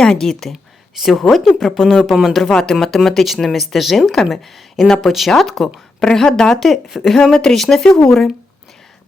дня, діти! Сьогодні пропоную помандрувати математичними стежинками і на початку пригадати геометричні фігури.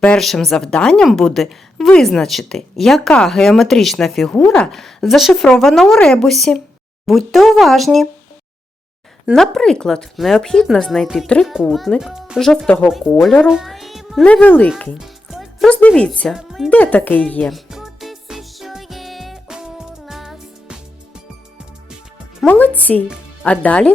Першим завданням буде визначити, яка геометрична фігура зашифрована у ребусі. Будьте уважні. Наприклад, необхідно знайти трикутник жовтого кольору, невеликий. Роздивіться, де такий є.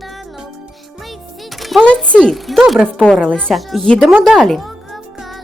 Танок. Ми всі діти. Молодці, добре впоралися. Їдемо далі.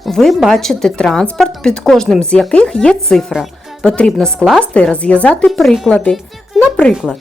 Ви бачите транспорт, під кожним з яких є цифра. Потрібно скласти і розв'язати приклади. Наприклад,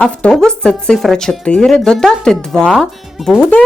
автобус це цифра 4, додати 2 буде,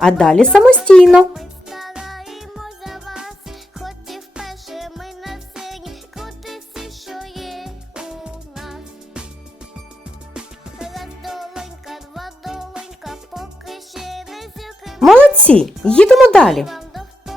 а далі самостійно. Молодці, їдемо далі.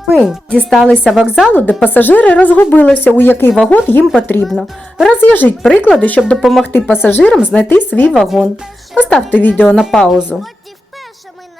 Ми дісталися вокзалу, де пасажири розгубилися, у який вагон їм потрібно. Розв'яжіть приклади, щоб допомогти пасажирам знайти свій вагон. Поставте відео на паузу.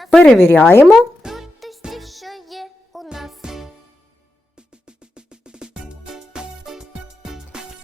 Перевіряємо.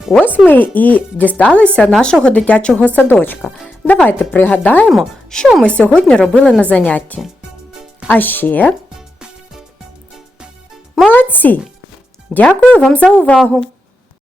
Ось ми і дісталися нашого дитячого садочка. Давайте пригадаємо, що ми сьогодні робили на занятті. А ще молодці! Дякую вам за увагу!